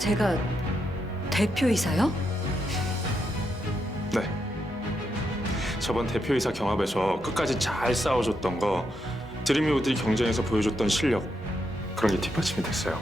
제가 대표이사요? 네. 저번 대표이사 경합에서 끝까지 잘 싸워줬던 거 드림이우들이 경쟁에서 보여줬던 실력 그런 게 뒷받침이 됐어요.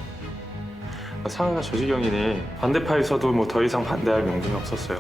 상하가 저 지경이니 반대파에서도 뭐 더 이상 반대할 명분이 없었어요.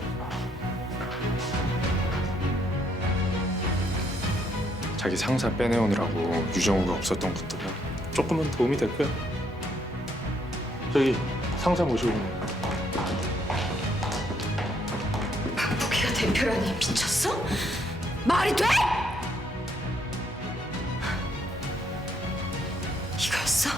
자기 상사 빼내오느라고 유정우가 없었던 것도 조금은 도움이 됐고요. 저기 상사 모시고 오네요. 박복희가 대표라니 미쳤어? 말이 돼? 이거였어?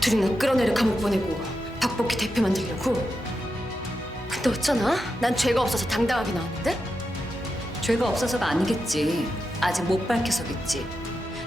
둘이 나 끌어내려 감옥 보내고 박복희 대표 만들려고? 근데 어쩌나? 난 죄가 없어서 당당하게 나왔는데? 죄가 없어서가 아니겠지. 아직 못 밝혀서겠지.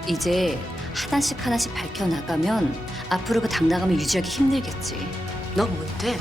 이제 하나씩 하나씩 밝혀 나가면 앞으로 그 당당함을 유지하기 힘들겠지. 너 뭔데?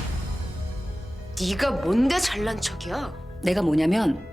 네가 뭔데 잘난 척이야? 내가 뭐냐면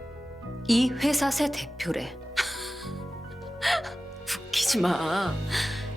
이 회사 새 대표래. 웃기지 마.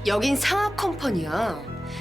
여긴 상하 컴퍼니야.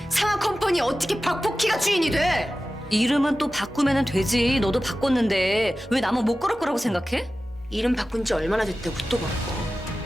상하 컴퍼니 어떻게 박복희가 주인이 돼? 이름은 또 바꾸면 되지. 너도 바꿨는데 왜 나만 못 그럴 거라고 생각해? 이름 바꾼 지 얼마나 됐다고 또 바꿔.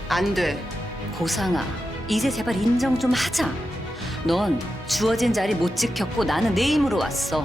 안 돼. 고상아, 이제 제발 인정 좀 하자. 넌 주어진 자리 못 지켰고 나는 내 힘으로 왔어.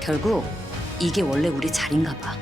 결국 이게 원래 우리 자리인가 봐.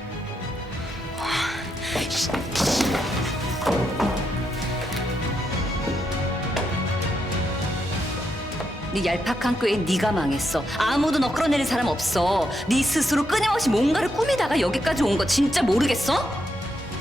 네 얄팍한 꾀에 네가 망했어. 아무도 너 끌어내릴 사람 없어. 네 스스로 끊임없이 뭔가를 꾸미다가 여기까지 온 거 진짜 모르겠어?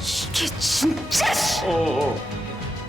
이게 진짜 씨. 어어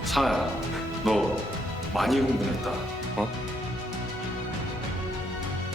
사야 너 많이 흥분했다 어?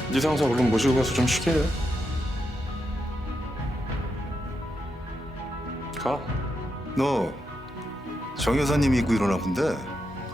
네 상사 얼른 모시고 가서 좀 쉬게 해 가. 너정 여사님이 있고 이러나 본데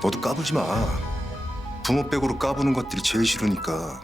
너도 까불지 마. 부모 백으로 까부는 것들이 제일 싫으니까.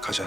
가자.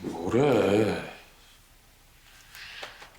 뭐래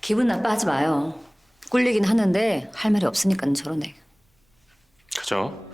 기분 나빠하지 마요. 꿀리긴 하는데 할 말이 없으니까 저러네. 그죠?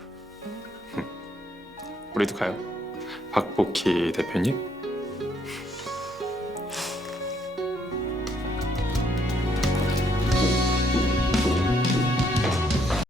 우리도 가요 박복희 대표님